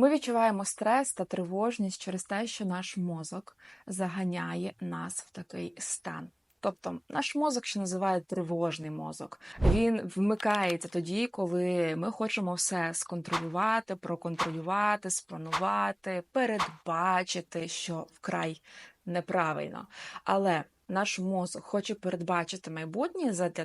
Ми відчуваємо стрес та тривожність через те, що наш мозок заганяє нас в такий стан. Тобто наш мозок ще називають тривожний мозок. Він вмикається тоді, коли ми хочемо все сконтролювати, проконтролювати, спланувати, передбачити, що вкрай неправильно. Але наш мозок хоче передбачити майбутнє задля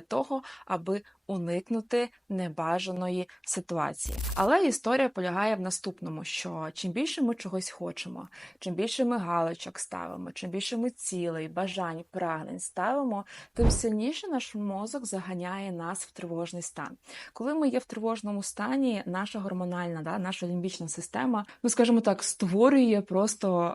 того, аби уникнути небажаної ситуації. Але історія полягає в наступному: що чим більше ми чогось хочемо, чим більше ми галочок ставимо, чим більше ми цілей, бажань, прагнень ставимо, тим сильніше наш мозок заганяє нас в тривожний стан. Коли ми є в тривожному стані, наша гормональна, да, наша лімбічна система, ну скажімо так, створює просто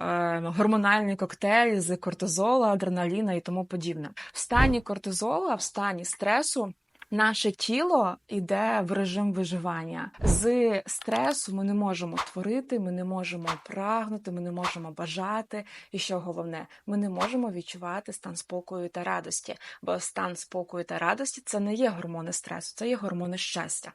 е, гормональний коктейль з кортизола, адреналіна і тому подібне. В стані кортизола, в стані стресу. Наше тіло йде в режим виживання. З стресу ми не можемо творити, ми не можемо прагнути, ми не можемо бажати. І що головне, ми не можемо відчувати стан спокою та радості. Бо стан спокою та радості це не є гормони стресу, це є гормони щастя.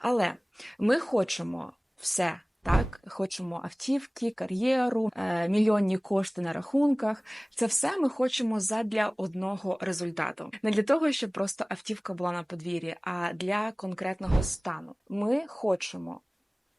Але ми хочемо все. Так, хочемо автівки, кар'єру, е, мільйонні кошти на рахунках. Це все ми хочемо задля одного результату. Не для того, щоб просто автівка була на подвір'ї, а для конкретного стану. Ми хочемо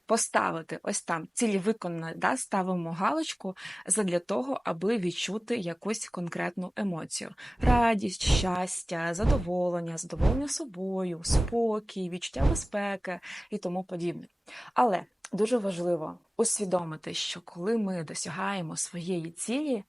поставити ось там цілі виконано, да, ставимо галочку задля того, аби відчути якусь конкретну емоцію: радість, щастя, задоволення, задоволення собою, спокій, відчуття безпеки і тому подібне. Але дуже важливо усвідомити, що коли ми досягаємо своєї цілі,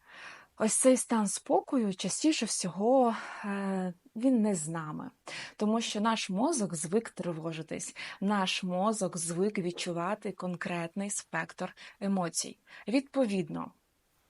ось цей стан спокою частіше всього е, він не з нами, тому що наш мозок звик тривожитись, наш мозок звик відчувати конкретний спектр емоцій. Відповідно.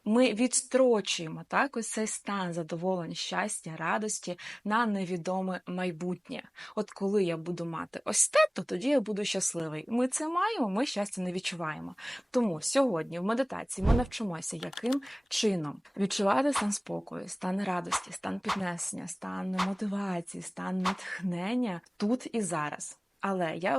Ми відстрочуємо так ось цей стан задоволення, щастя, радості на невідоме майбутнє. От коли я буду мати ось те, то тоді я буду щасливий. Ми це маємо, ми щастя не відчуваємо. Тому сьогодні в медитації ми навчимося, яким чином відчувати стан спокою, стан радості, стан піднесення, стан мотивації, стан натхнення тут і зараз. Але я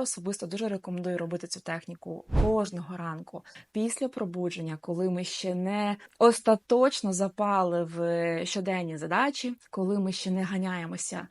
особисто дуже рекомендую робити цю техніку кожного ранку після пробудження, коли ми ще не остаточно запали в щоденні задачі, коли ми ще не ганяємося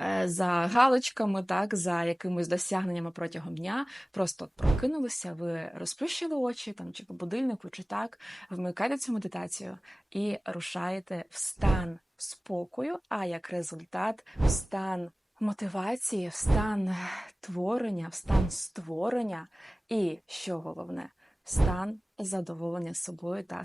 е, за галочками, так за якимись досягненнями протягом дня. Просто прокинулися, ви розплющили очі там чи по будильнику, чи так, вмикайте цю медитацію і рушаєте в стан спокою, а як результат в стан мотивації, в стан творення, в стан створення і, що головне, в стан задоволення собою та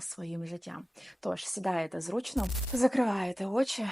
своїм життям. Тож, сідаєте зручно, закриваєте очі,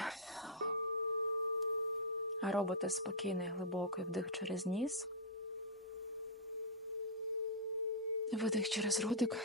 робите спокійний глибокий вдих через ніс, видих через ротик.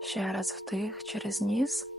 Ще раз вдих через ніс.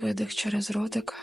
Видих через ротик.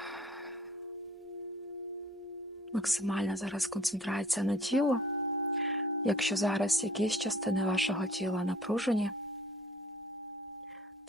Максимальна зараз концентрація на тіло. Якщо зараз якісь частини вашого тіла напружені,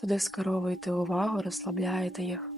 туди скеровуйте увагу, розслабляєте їх.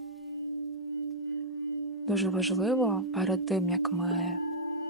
Дуже важливо перед тим, як ми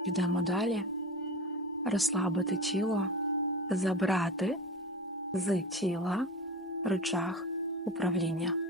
підемо далі, розслабити тіло, забрати з тіла рычаг управління.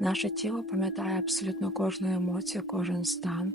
Наше тіло пам'ятає абсолютно кожну емоцію, кожен стан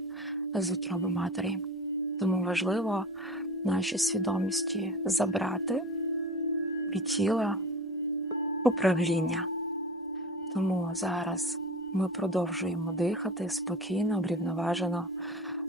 з утроби матері. Тому важливо наші свідомості забрати від тіла управління. Тому зараз ми продовжуємо дихати спокійно, врівноважено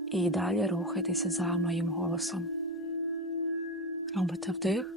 і далі рухайтеся за моїм голосом. Робите вдих.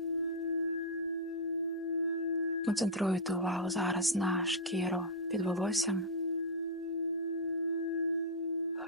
Концентруйте увагу зараз на шкіру під волоссям.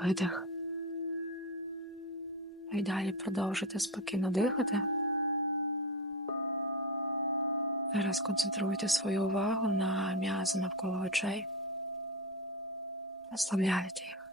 Видих. І далі продовжуйте спокійно дихати. Зараз концентруйте свою увагу на м'язи навколо очей. Розслабляйте їх.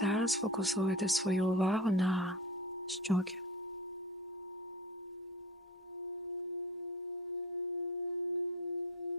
Зараз фокусуйте свою увагу на щоки.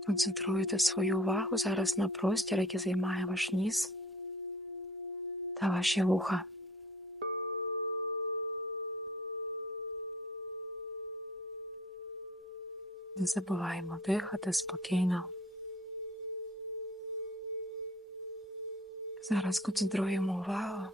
Концентруйте свою увагу зараз на простір, який займає ваш ніс. та ваші вуха. Не забуваємо дихати спокійно. Зараз концентруємо увагу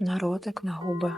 на ротик, на губи.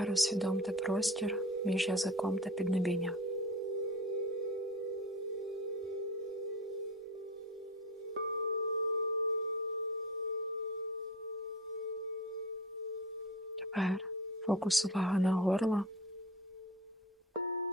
Тепер усвідомте простір між язиком та піднебінням. Тепер фокус уваги на горло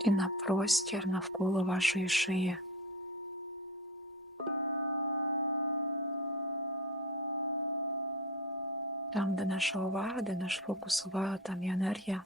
і на простір навколо вашої шиї. Там, де наша увага, де наш фокус уваги, там є енергія.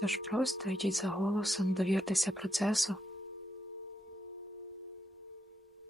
Тож просто йдіть за голосом, довіртеся процесу.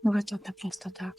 Ви тут не просто так.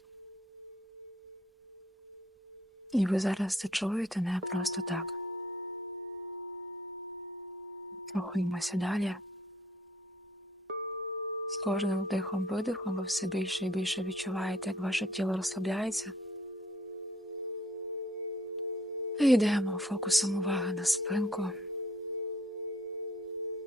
І ви зараз це чуєте не просто так. Рухаємося далі. З кожним вдихом видихом ви все більше і більше відчуваєте, як ваше тіло розслабляється. Йдемо фокусом уваги на спинку.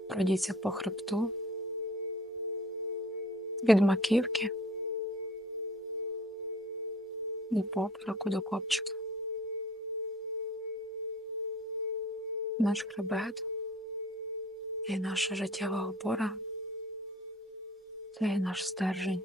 Пройдіться по хребту від маківки і попереку до копчика. Наш хребет і наша життєва опора це і наш стержень.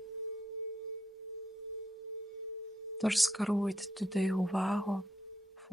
Тож скеруйте туди увагу,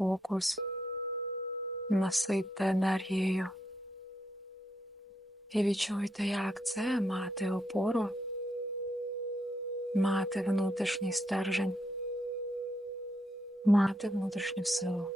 фокус, наситьте енергією і відчуйте, як це мати опору, мати внутрішній стержень, мати внутрішню силу.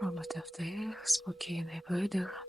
Робите вдих, спокійний видих.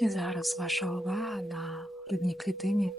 І зараз ваша увага на грудній клітині.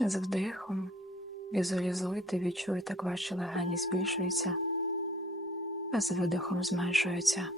З вдихом візуалізуйте, відчуйте, як ваші легені збільшуються, а з видихом зменшуються.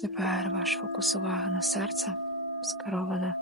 Тепер ваш фокус уваги на серце скероване.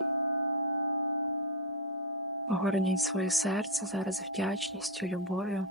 Огорніть своє серце зараз вдячністю, любов'ю,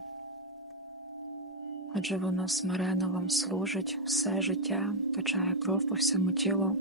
адже воно смиренно вам служить все життя, качає кров по всьому тілу.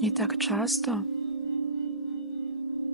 І так часто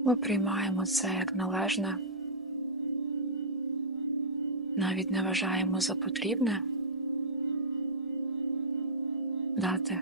ми приймаємо це як належне, навіть не вважаємо за потрібне дати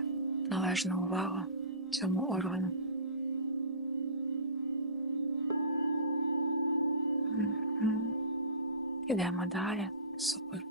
належну увагу цьому органу. Ідемо далі. Супер.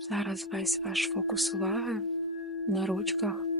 Зараз весь ваш фокус уваги на ручках,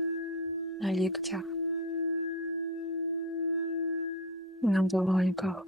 на ліктях, на долоньках.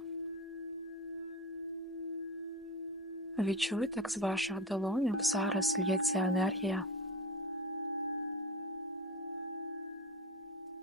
Відчуйте, як з ваших долоньок зараз лється енергія.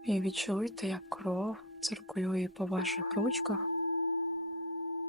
І відчуйте, як кров циркулює по ваших ручках,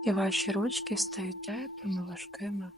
і ваші ручки стають теплими, важкими,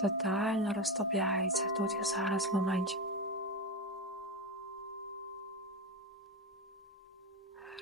тотально розслабляються тут і зараз в моменті.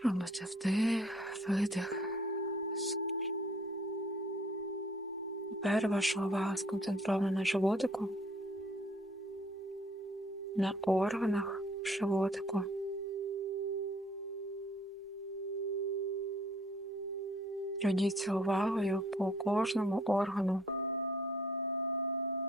Робите вдих, видих. Тепер ваша увага сконцентрована на животику, на органах животику. Пройдіться увагою по кожному органу.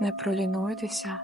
Не пролінуйтеся.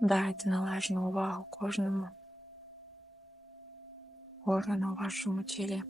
Дайте належну увагу кожному органу у вашому тілі.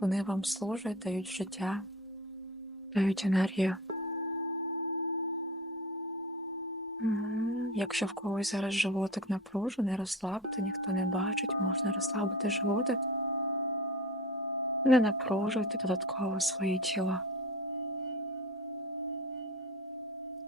Вони вам служать, дають життя, дають енергію. Якщо в когось зараз животик напружений, розслабте, ніхто не бачить, можна розслабити животик. Не напружуйте додатково своє тіло.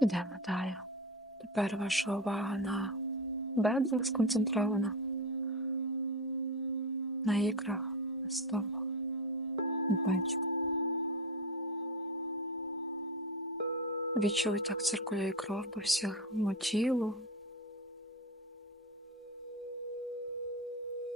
Йдемо далі. Тепер ваша увага на бедрах сконцентрована, на ікрах, на стопах, на пальчиках. Відчуйте, як циркулює кров по всьому тілу.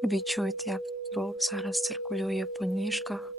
Відчуйте, як кров зараз циркулює по ніжках.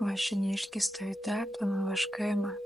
Ваші ніжки стають теплими, важкими.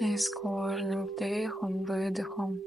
І з кожним вдихом, видихом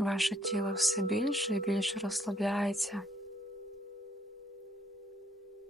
ваше тіло все більше і більше розслабляється.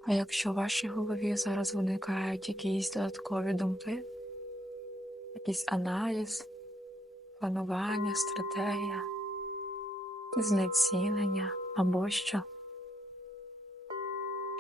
А якщо в вашій голові зараз виникають якісь додаткові думки, якийсь аналіз, планування, стратегія, знецінення або що,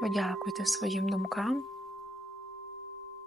подякуйте своїм думкам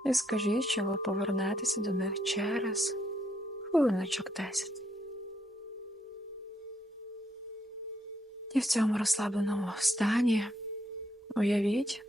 і скажіть, що ви повернетеся до них через хвилиночок 10. І в цьому розслабленому стані уявіть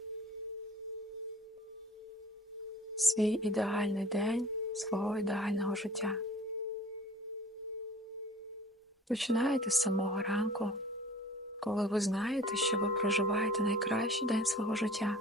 свій ідеальний день свого ідеального життя. Починайте з самого ранку, коли ви знаєте, що ви проживаєте найкращий день свого життя.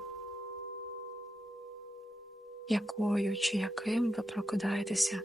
Якою чи яким ви прокидаєтеся?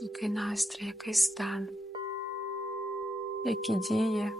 Який настрій, який стан? які дії,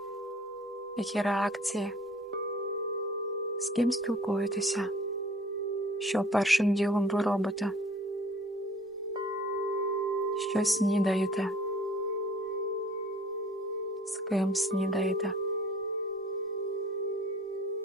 які реакції, з ким спілкуєтеся, що першим ділом ви робите, що снідаєте, з ким снідаєте,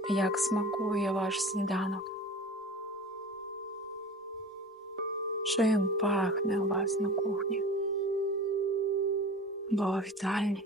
як смакує ваш сніданок, чим пахне у вас на кухні, бо в вітальні.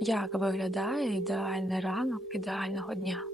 Як виглядає ідеальний ранок ідеального дня?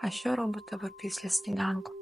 А що робите ви після сніданку?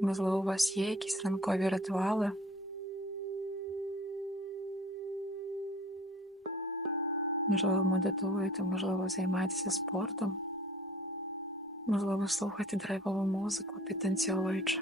Можливо, у вас є якісь ранкові ритуали? Можливо, медитуєте, можливо, займаєтеся спортом, можливо, слухаєте драйвову музику, підтанцьовуючи.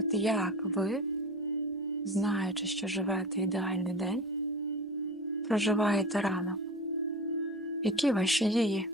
От як ви, знаючи, що живете ідеальний день, проживаєте ранок? Які ваші дії?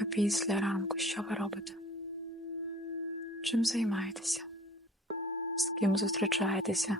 А після ранку що ви робите? Чим займаєтеся? З ким зустрічаєтеся?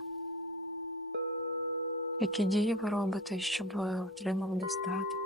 Які дії ви робите, щоб ви отримали достаток?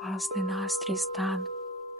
Класний настрій, стан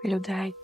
людей.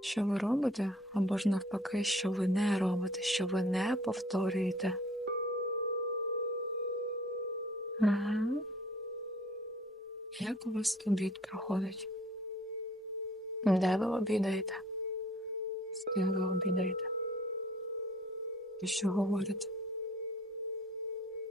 Що ви робите, або ж навпаки, що ви не робите, що ви не повторюєте? Як у вас обід проходить? Де ви обідаєте? З ким ви обідаєте? І що говорите?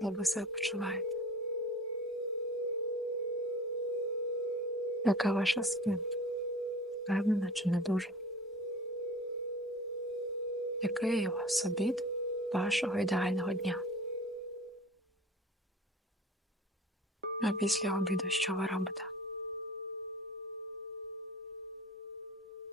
Як ви себе почуваєте? Яка ваша спинка? Впевнена чи не дуже? Який у вас обід вашого ідеального дня? А після обіду що ви робите?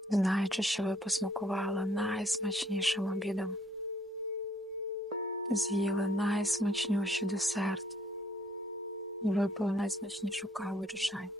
знаючи, що ви посмакували найсмачнішим обідом, з'їли найсмачніший десерт і випили найсмачнішу каву чи чай.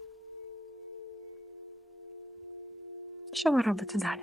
Що ви робите далі?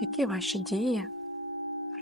Які ваші дії,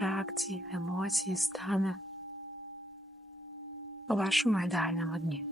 реакції, емоції, стани у вашому ідеальному дні.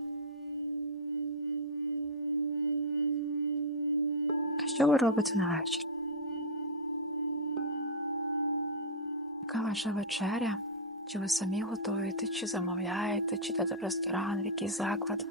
А що ви робите на вечір? Яка ваша вечеря? Чи ви самі готуєте, чи замовляєте, чи йдете в ресторан, в якийсь заклад?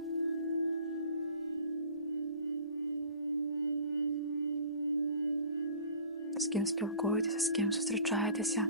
З ким спілкуєтеся, з ким зустрічаєтеся?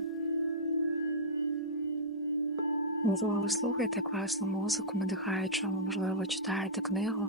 Можливо, ви слухаєте класну музику, надихаючу, можливо, читаєте книгу,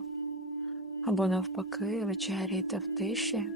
або навпаки, вечеряєте в тиші,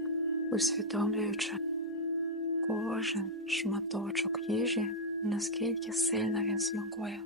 усвідомлюючи кожен шматочок їжі, наскільки сильно він смакує.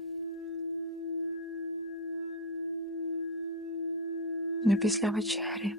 Ну, після вечері.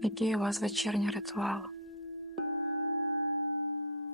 Який у вас вечірній ритуал?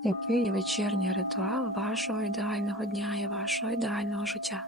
Який вечірній ритуал вашого ідеального дня і вашого ідеального життя?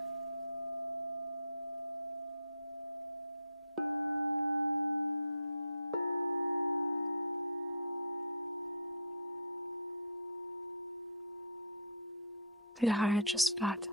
Лягаючи спати,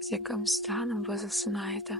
з яким станом ви засинаєте,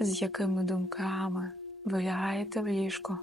з якими думками ви лягаєте в ліжко.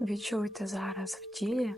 Відчуйте зараз в тілі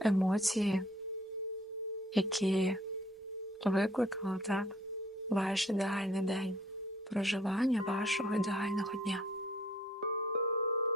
емоції, які викликали так ваш ідеальний день, проживання вашого ідеального дня.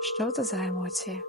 Що це за емоції?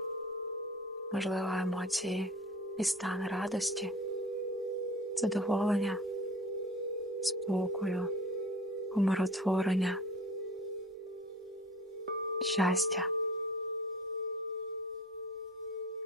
Можливо, емоції і стан радості, задоволення, спокою, умиротворення, щастя.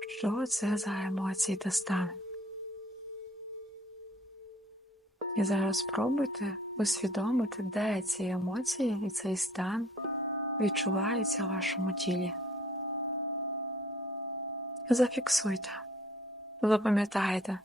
Що це за емоції та стан? І зараз спробуйте усвідомити, де ці емоції і цей стан відчуваються в вашому тілі. Зафіксуйте, запам'ятайте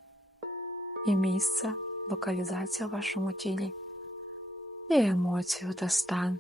і місце, локалізація в вашому тілі, і емоцію та стан.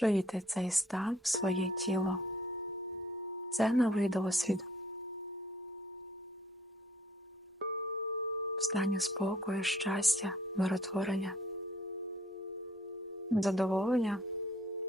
Вшийте цей стан в своє тіло. Це новий досвід. В стані спокою, щастя, миротворення, задоволення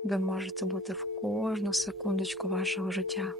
ви можете бути в кожну секундочку вашого життя,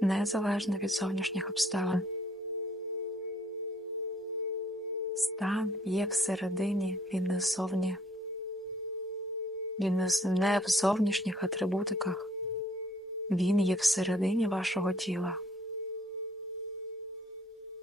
незалежно від зовнішніх обставин. Стан є всередині, він не ззовні. Він не в зовнішніх атрибутиках, він є всередині вашого тіла.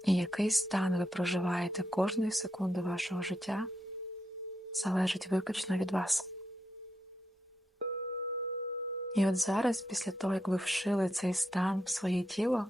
І який стан ви проживаєте кожної секунди вашого життя, залежить виключно від вас. І от зараз, після того, як ви вшили цей стан в своє тіло,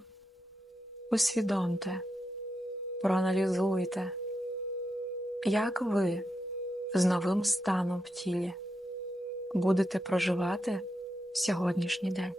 усвідомте, проаналізуйте, як ви з новим станом в тілі будете проживати сьогоднішній день.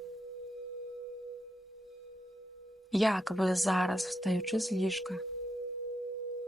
Як ви зараз, встаючи з ліжка,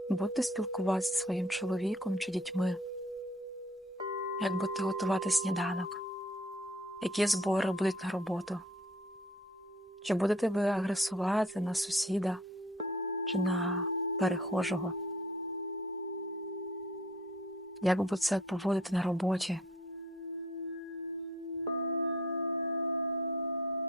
будете спілкуватися зі своїм чоловіком чи дітьми, як будете готувати сніданок, які збори будуть на роботу, чи будете ви агресувати на сусіда чи на перехожого? Як ви це поводити на роботі?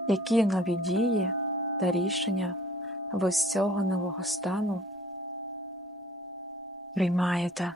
Які нові дії та рішення ви з цього нового стану приймаєте?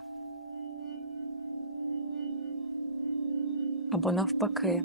Або навпаки,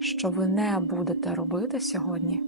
що ви не будете робити сьогодні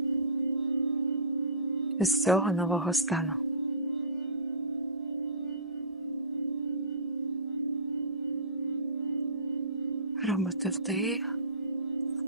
з цього нового стану? Робите вдих,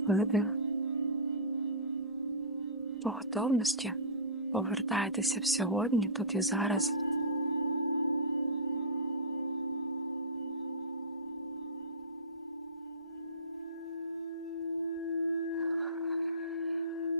видих по готовності повертайтеся в сьогодні, тут і зараз.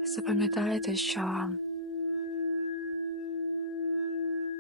Запам'ятайте, що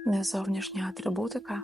не зовнішня атрибутика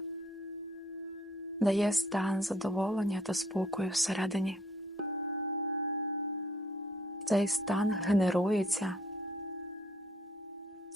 дає стан задоволення та спокою всередині. Цей стан генерується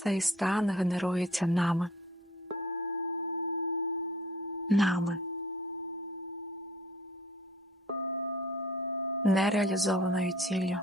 цей стан генерується нами. Нами. Нереалізованою ціллю.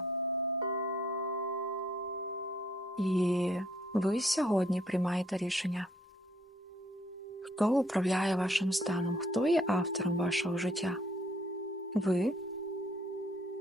І Ви сьогодні приймаєте рішення. Хто управляє вашим станом? Хто є автором вашого життя? Ви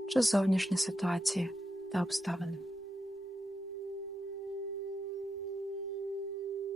чи зовнішні ситуації та обставини?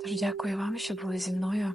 Тож дякую вам, що були зі мною.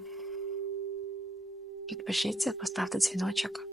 Підпишіться, поставте дзвіночок.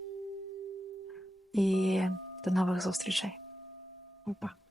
І до нових зустрічей. Опа.